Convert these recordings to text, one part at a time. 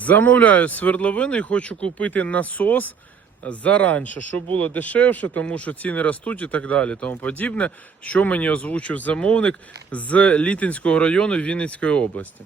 Замовляю свердловину і хочу купити насос заранше, щоб було дешевше, тому що ціни ростуть і так далі. Тому подібне, що мені озвучив замовник з Літинського району Вінницької області.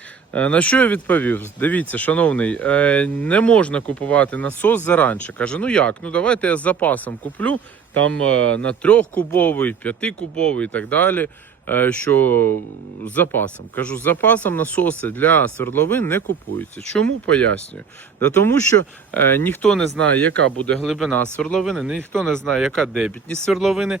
Е, На що я відповів? Дивіться, шановний, е, не можна купувати насос заранше. Каже, ну як? Ну давайте я з запасом куплю там е, на трьохкубовий, п'ятикубовий і так далі. Е, Що з запасом кажу, з запасом насоси для свердловин не купуються. Чому пояснюю? Да тому що е, ніхто не знає, яка буде глибина свердловини, ніхто не знає, яка дебітність свердловини,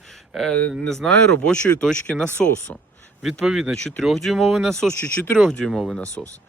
е, не знає робочої точки насосу. Відповідно, чи трьохдюймовий насос, чи чотирьохдюймовий насос.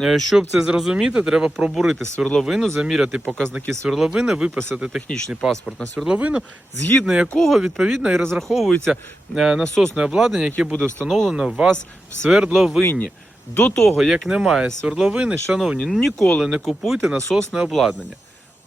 Е, Щоб це зрозуміти, треба пробурити свердловину, заміряти показники свердловини, виписати технічний паспорт на свердловину, згідно якого відповідно і розраховується е, насосне обладнання, яке буде встановлено у вас в свердловині. До того, як немає свердловини, шановні, ніколи не купуйте насосне обладнання.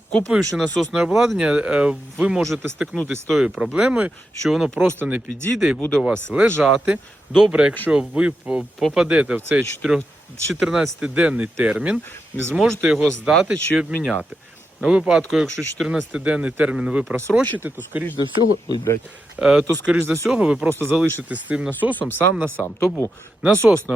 Купивши насосне обладнання, е, ви можете стикнутися з тою проблемою, що воно просто не підійде і буде у вас лежати. Добре, якщо ви попадете в цей 4 14-денний термін, зможете його здати чи обміняти. На випадку, якщо 14-денний термін ви просрочите, то скоріш за всього, ой, блядь, е, то скоріш за всього ви просто залишитесь з цим насосом сам на сам. Тому насосне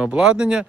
обладнання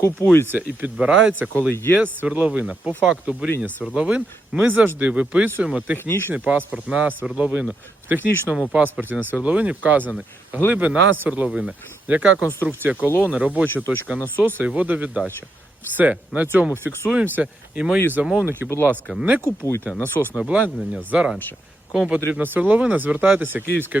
купується і підбирається, коли є свердловина. По факту буріння свердловин ми завжди виписуємо технічний паспорт на свердловину. В технічному паспорті на свердловині вказана глибина свердловини, яка конструкція колони, робоча точка насоса і водовіддача. Все, на цьому фіксуємося. І мої замовники, будь ласка, не купуйте насосне обладнання заранше. Кому потрібна свердловина, звертайтеся Київська,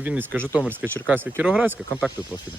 Вінницька, Житомирська, Черкаська, Кіровоградська, контакти профілі.